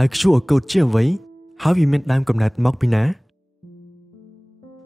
ើ QR code ជាអ្វីហើយវាមានដើមកំណើតមកពីណា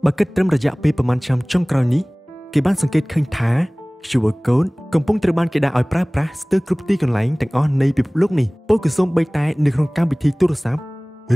បើគិតត្រឹមរយៈពេលប្រហែលឆ្នាំចុងក្រោយនេះគេបានសង្កេតឃើញថា QR code កំពុងត្រូវបានគេដាក់ឲ្យប្រើប្រាស់ស្ទើរគ្រប់ទីកន្លែងទាំងអស់នៃពិភពលោកនេះពលគឺសូម្បីតែនៅក្នុងកម្មវិធីទូរស័ព្ទ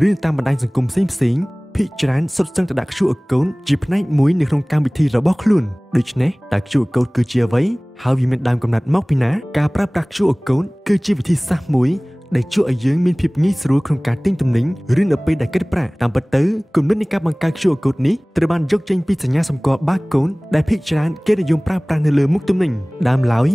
ឬតាមបណ្ដាញសង្គមផ្សេងផ្សេងៗភាគច្រើនសុទ្ធសឹងតែដាក់ QR code ជាផ្នែកមួយនៅក្នុងកម្មវិធីរបស់ខ្លួនដូច្នេះតើ QR code គឺជាអ្វីហើយវាមានដើមកំណត់មកពីណាការប្រើប្រាស់ QR code គឺជាវិធីសាស្ត្រមួយ ដែលជួយឲ្យយើងមានភាពងាយស្រួលក្នុងការទិញទំនិញឬនៅពេលដែលគិតប្រាក់តាមពិតទៅគំនិតនៃការបង្កើត QR code នេះត្រូវបានយកចេញពីសញ្ញាសម្គាល់ barcode ដែលភាគច្រើនគេនិយមប្រើប្រាស់នៅលើមុខទំនិញដើមឡើយ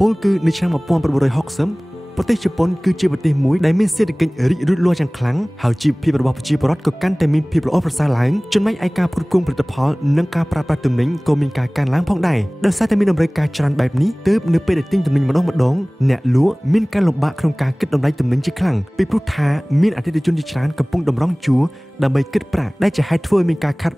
ពលគឺនៅឆ្នាំ1960 ប្រទេសជប៉ុនគឺជាប្រទេសមួយដែលមានសេដ្ឋកិច្ចរីករូតលាស់យ៉ាងខ្លាំងហើយជីវភាពរបស់ប្រជាពលរដ្ឋក៏កាន់តែមានភាពល្អប្រសើរឡើងចំណែកឯការផ្គត់ផ្គង់ផលិតផលនិងការប្រើប្រាស់ទំនិញក៏មានការកើនឡើងផងដែរដោយសារតែមានតម្រូវការច្រើនបែបនេះទើបនៅពេលដែលទិញទំនិញម្ដងម្ដងអ្នកលក់មានការលំបាកក្នុងការគិតតម្លៃទំនិញជាខ្លាំងពីព្រោះថាមានអតិថិជនជាច្រើនកំពុងតម្រង់ជួរដើម្បីគិតប្រាក់ដែលជាហេតុធ្វើឲ្យមានការខាត់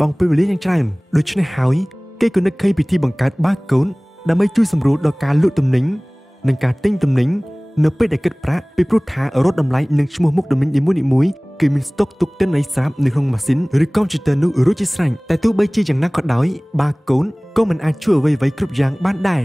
បងពេលវេលាយ៉ាងច្រើនដូច្នេះហើយគេក៏នឹកឃើញពីទីបង្កើត barcode ដើម្បីជួយសម្រួលដល់ការលក់ទំនិញនិងការទិញទំនិញ នៅពេលដែលគិតប្រាក់ពីព្រោះថារត់តម្លៃនិងឈ្មោះមុខទំនិញនីមួយៗគឺមានស្តុកទុកទិន្នន័យស្រាប់នៅក្នុងម៉ាស៊ីនឬកុំព្យូទ័រនោះរួចជាស្រេចតែទោះបីជាយ៉ាងណាក៏ដោយបាកូនក៏មិនអាចជួយអ្វីៗគ្រប់យ៉ាងបានដែរ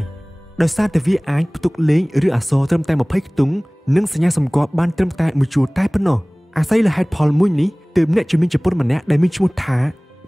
ដោយសារតែវាអាចផ្ទុកលេខឬអក្សរត្រឹមតែ20ខ្ទង់និងសញ្ញាសម្គាល់បានត្រឹមតែមួយជួរតែប៉ុណ្ណោះអាស្រ័យលើហេតុផលមួយនេះទើបអ្នកជំនាញជប៉ុនម្នាក់ដែលមានឈ្មោះថា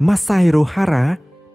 Masahiro Hara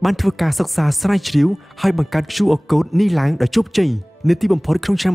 បានធ្វើការសិក្សាស្រាវជ្រាវហើយបង្កើត QR code នេះឡើងដោយជោគជ័យនៅទីបំផុតក្នុងឆ្នាំ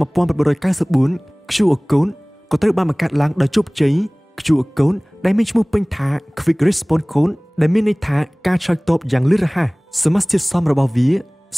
1994 QR code ក៏ត្រូវបានបង្កើតឡើងដោយជោគជ័យ QR code ដែលមានឈ្មោះពេញថា Quick Response Code ដែលមានន័យថាការឆ្លើយតបយ៉ាងលឿនរហ័សសមាសធាតុសមរបស់វា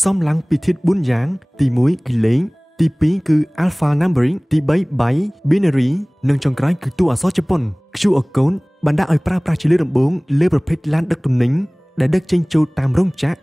សមឡើងពីធាតុ4យ៉ាង ទី1គឺលេខទី2គឺ alpha numbering ទី3 byte binary និងចុងក្រោយគឺតួអក្សរជប៉ុន QR code បានដាក់ឲ្យប្រើប្រាស់ជាលើដំបូងលើប្រភេទឡានដឹកទំនិញ ដែលដឹកចេញចូលតាមរោងចក្រ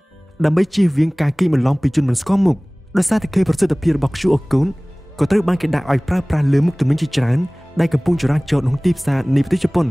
ដើម្បីជៀសវាងការកេងបន្លំពីជនមិនស្គាល់មុខដោយសារតែឃើញប្រសិទ្ធភាពរបស់ QR code ក៏ត្រូវបានគេដាក់ឲ្យប្រើប្រាស់លើមុខទំនិញជាច្រើនដែលកំពុងចរាចរក្នុងទីផ្សារនៃប្រទេសជប៉ុន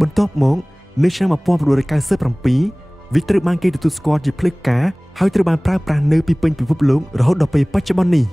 បន្ទាប់មកនៅឆ្នាំ1997វាត្រូវបានគេទទួលស្គាល់ជាផ្លូវការហើយត្រូវបានប្រើប្រាស់នៅពីពេញពិភពលោករហូតដល់ពេលបច្ចុប្បន្ននេះ